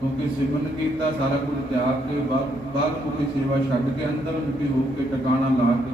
ਕਿਉਂਕਿ ਸਿਮਰਨ ਕੀਤਾ, ਸਾਰਾ ਕੁਝ ਤਿਆਗ ਕੇ, ਬਾਹਰ ਮੁਖੀ ਸੇਵਾ ਛੱਡ ਕੇ ਅੰਦਰ ਮੁਖੀ ਹੋ ਕੇ ਟਿਕਾਣਾ ਲਾ ਕੇ।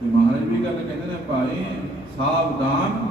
ਤੇ ਮਹਾਰਾਜ ਵੀ ਗੱਲ ਕਹਿੰਦੇ ਨੇ, ਭਾਈ, ਸਾਵਧਾਨ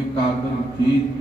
ਇਕਾਗਰ ਚੀਤ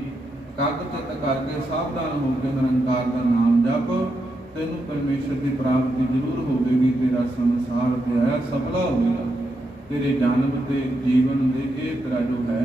ਕਾਗਰ ਕਰਕੇ ਸਾਵਧਾਨ ਹੋ ਕੇ ਨਿਰੰਕਾਰ ਦਾ ਨਾਮ ਜਪ। ਤੈਨੂੰ ਪਰਮੇਸ਼ਰ ਦੀ ਪ੍ਰਾਪਤੀ ਜ਼ਰੂਰ ਹੋਵੇਗੀ, ਤੇਰਾ ਸੰਸਾਰ ਤੇ ਆਇਆ, ਸਫਲਾ ਹੋਵੇਗਾ। ਤੇਰੇ ਜਨਮ ਤੇ ਜੀਵਨ ਦੇ ਇਹ ਤੇਰਾ ਜੋ ਹੈ,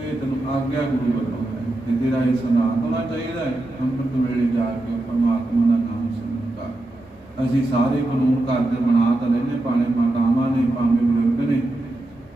ਇਹ ਤੈਨੂੰ ਆਗਿਆ ਗੁਰੂ ਵੱਲੋਂ ਹੈ ਤੇ ਤੇਰਾ ਇਹ ਸਨਾਤ ਹੋਣਾ ਚਾਹੀਦਾ ਹੈ। ਅੰਮ੍ਰਿਤ ਵੇਲੇ ਜਾ ਕੇ ਪਰਮਾਤਮਾ ਦਾ ਨਾਮ ਸਿਮਰਨ ਕਰ ਅਸੀਂ ਸਾਰੇ ਕਾਨੂੰਨ ਘਰ ਦੇ ਬਣਾ ਤਾਂ ਲੈਨੇ ਭਾਵੇਂ ਮਾਤਾਵਾਂ ਨੇ, ਭਾਵੇਂ ਬਜ਼ੁਰਗ ਨੇ।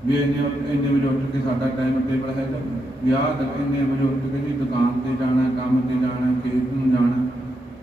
ਵੀ ਇੰਨੇ ਇੰਨੇ ਵਜੇ ਉੱਠ ਕੇ ਸਾਡਾ ਟਾਈਮ ਟੇਬਲ ਹੈਗਾ। ਵਿਆਹ ਤੱਕ ਇੰਨੇ ਵਜੇ ਉੱਠ ਕੇ ਜੀ ਦੁਕਾਨ ਤੇ ਜਾਣਾ, ਕੰਮ ਤੇ ਜਾਣਾ, ਖੇਤ ਨੂੰ ਜਾਣਾ,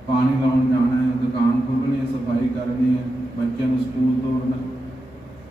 ਪਾਣੀ ਲਾਉਣ ਜਾਣਾ, ਦੁਕਾਨ ਖੋਲਣੀ ਹੈ, ਸਫ਼ਾਈ ਕਰਨੀ ਹੈ, ਬੱਚਿਆਂ ਨੂੰ ਸਕੂਲ ਤੋਰਨਾ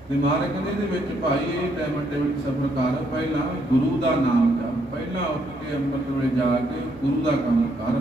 ਤੇ ਮਹਾਰਾਜ ਕਹਿੰਦੇ ਇਹਦੇ ਵਿੱਚ ਭਾਈ ਇਹ ਟਾਈਮ ਵਿੱਚ ਸਬਰ ਕਰ ਪਹਿਲਾਂ ਗੁਰੂ ਦਾ ਨਾਮ ਜਪ ਪਹਿਲਾਂ ਉੱਠ ਕੇ ਅੰਮ੍ਰਿਤ ਵੇਲੇ ਜਾ ਕੇ ਗੁਰੂ ਦਾ ਕੰਮ ਕਰ।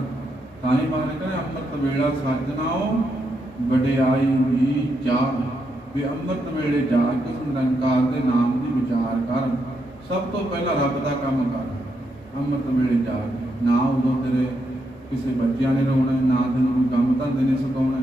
ਤਾਂ ਹੀ ਮਹਾਰਾਜ ਕਹਿੰਦੇ ਅੰਮ੍ਰਿਤ ਵੇਲਾ ਸਾਜਣਾਓ ਵਡਿਆਈ ਵੀ ਚਾਹ ਵੀ ਅੰਮ੍ਰਿਤ ਵੇਲੇ ਜਾ ਕੇ ਨਿਰੰਕਾਰ ਦੇ ਨਾਮ ਦੀ ਵਿਚਾਰ ਕਰ। ਸਭ ਤੋਂ ਪਹਿਲਾਂ ਰੱਬ ਦਾ ਕੰਮ ਕਰ। ਅੰਮ੍ਰਿਤ ਵੇਲੇ ਜਾ ਕੇ। ਨਾ ਉਦੋਂ ਤੇਰੇ ਕਿਸੇ ਬੱਚਿਆਂ ਨੇ ਰੋਣਾ, ਨਾ ਤੈਨੂੰ ਕੰਮ ਧੰਦੇ ਨੇ ਸਿਖਾਉਣਾ।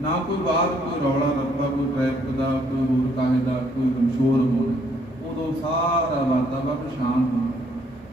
ਨਾ ਕੋਈ ਬਾਹਰ ਕੋਈ ਰੌਲਾ ਰੱਪਾ ਕੋਈ ਟ੍ਰੈਫਿਕ ਦਾ, ਕੋਈ ਹੋਰ ਕਾਹੇ ਦਾ, ਕੋਈ ਸ਼ੋਰ ਹੋਵੇ ਉਦੋਂ ਸਾਰਾ ਵਾਤਾਵਰਨ ਸ਼ਾਂਤ ਹੁੰਦਾ।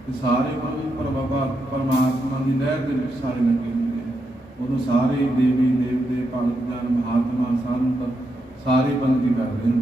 ਤੇ ਸਾਰੇ ਪ੍ਰਭੂ ਪ੍ਰਭਾ ਪਰਮਾਤਮਾ ਦੀ ਲਹਿਰ ਦੇ ਵਿੱਚ ਸਾਰੇ ਲੱਗੇ ਹੁੰਦੇ ਆ। ਉਦੋਂ ਸਾਰੇ ਦੇਵੀ, ਦੇਵਤੇ, ਭਗਤ, ਜਨ, ਮਹਾਤਮਾ, ਸੰਤ ਸਾਰੇ ਬੰਦਗੀ ਕਰਦੇ ਨੇ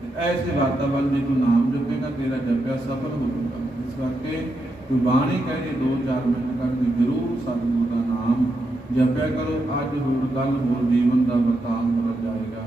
ਤੇ ਐਸੇ ਵਾਤਾਵਰਨ ਜੇ ਤੂੰ ਨਾਮ ਜਪੇਗਾ, ਤੇਰਾ ਜਪਿਆ ਸਫਲ ਹੋਵੇਗਾ ਇਸ ਕਰਕੇ ਤੂੰ ਬਾਣੀ ਕਹਿ ਜੇ ਦੋ ਚਾਰ ਮਿੰਟ ਕੱਢ ਕੇ ਜ਼ਰੂਰ ਸਤਿਗੁਰੂ ਦਾ ਨਾਮ ਜਪਿਆ ਕਰੋ, ਅੱਜ ਹੋਰ ਕੱਲ ਹੋਰ ਜੀਵਨ ਦਾ ਵਰਤਾਨ ਬਦਲ ਜਾਏਗਾ।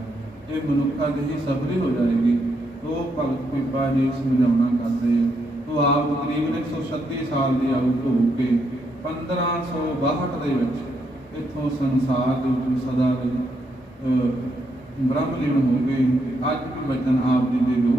ਇਹ ਮਨੁੱਖਾਂ ਦੀ ਹੀ ਸਬਰੀ ਹੋ ਜਾਏਗੀ। ਉਹ ਭਗਤ ਪਿਪਾ ਜੀ ਸਮਝਾਉਣਾ ਕਰਦੇ ਆ। ਉਹ ਆਪ ਤਕਰੀਬਨ 136 ਸਾਲ ਦੀ ਆਯੂ ਤੋਂ ਹੋ ਕੇ 1562 ਦੇ ਵਿੱਚ ਇੱਥੋਂ ਸੰਸਾਰ ਦੇ ਵਿੱਚ ਸਦਾ ਲਈ ਬ੍ਰਹਮ ਲੀਨ ਹੋ ਗਏ ਅੱਜ ਵੀ ਬਚਨ ਆਪ ਜੀ ਦੇ ਜੋ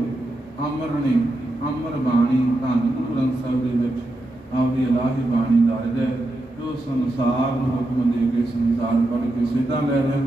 ਅਮਰ ਨੇ ਅਮਰ ਬਾਣੀ ਧੰਨ ਗੁਰੂ ਗ੍ਰੰਥ ਸਾਹਿਬ ਦੇ ਵਿੱਚ ਆਪ ਦੀ ਇਲਾਹੀ ਬਾਣੀ ਦਰਜ ਹੈ। ਜੋ ਸੰਸਾਰ ਨੂੰ ਹੁਕਮ ਦੇ ਕੇ, ਸੰਸਾਰ ਪੜ ਕੇ ਸਿੱਧਾ ਲੈ ਲੈ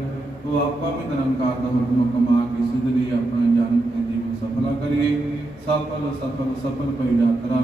ਉਹ ਆਪਾਂ ਵੀ ਨਿਰੰਕਾਰ ਦਾ ਹੁਕਮ ਕਮਾ ਕੇ ਸਿੱਧ ਲਈ ਆਪਣਾ ਜਨਮ ਤੇ ਜੀਵਨ ਸਫਲਾ ਕਰੀਏ। ਸਫਲ ਸਫਲ ਸਫਲ ਪਈ ਯਾਤਰਾ,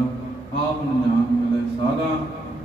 ਆਪ ਨੂੰ ਨਾਮ ਮਿਲੇ ਸਾਦਾ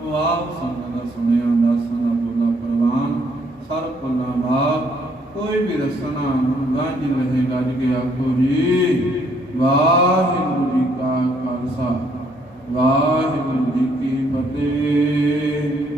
ਉਹ ਆਪ ਸੰਗਤ ਦਾ ਸੁਣਿਆ, ਦਾਸਾਂ ਦਾ ਬੋਲਾ ਪ੍ਰਵਾਨ। ਸਰ ਕੁਲਾ ਬਾਪ, ਕੋਈ ਵੀ ਰਸਨਾ ਗੰਜ ਰਹੇ, ਗੱਜ ਕੇ ਆਖੋ ਜੀ, ਵਾਹਿਗੁਰੂ ਜੀ ਕਾ ਖਾਲਸਾ, ਵਾਹਿਗੁਰੂ ਜੀ ਕੀ ਫਤਿਹ।